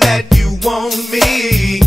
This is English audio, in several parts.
that you want me.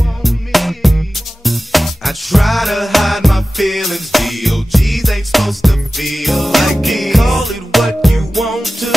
I try to hide my feelings. DOGs ain't supposed to feel like it. Call it what you want to.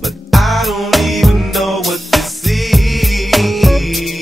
But I don't even know what this is.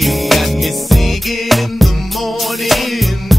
You got me singing in the morning.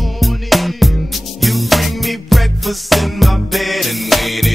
You bring me breakfast in my bed and waiting.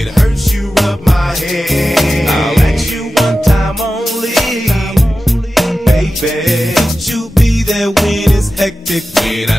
Baby. You be there when it's hectic? When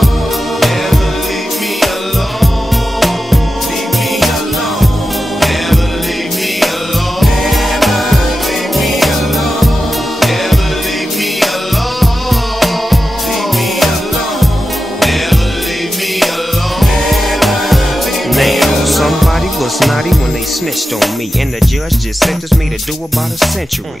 was naughty when they snitched on me, and the judge just sentenced me to do about a century.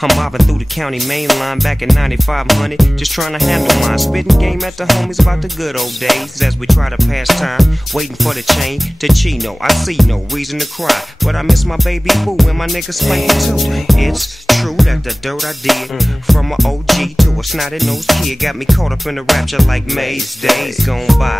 I'm mobbing through the county main line back in 9500, just trying to handle mine. Spitting game at the homies about the good old days as we try to pass time, waiting for the chain to Chino. I see no reason to cry, but I miss my baby boo and my niggas spanking too. It's true that the dirt I did from an OG to a snotty nosed kid got me caught up in the rapture like Maze. Days gone by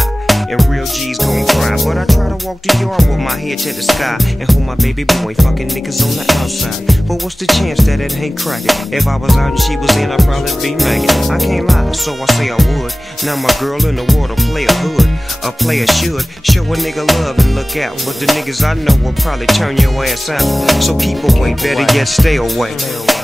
and real G's gon' cry, but I try to walk the yard with my head to the sky and hold my baby boy fucking niggas on the outside. But what's the chance that it ain't cracking? If I was out and she was in, I'd probably be magging. I can't lie, so I say I would. Now my girl in the world, a hood, a player should show a nigga love and look out. But the niggas I know will probably turn your ass out. So keep away, better yet stay away,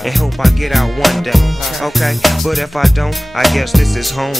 and hope I get out one day. Okay, but if I don't, I guess this is home.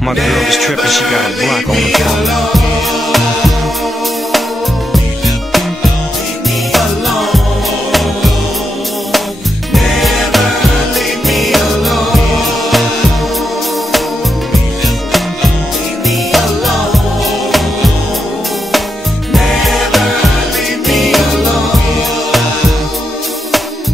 My girl is tripping, she got a block on the phone.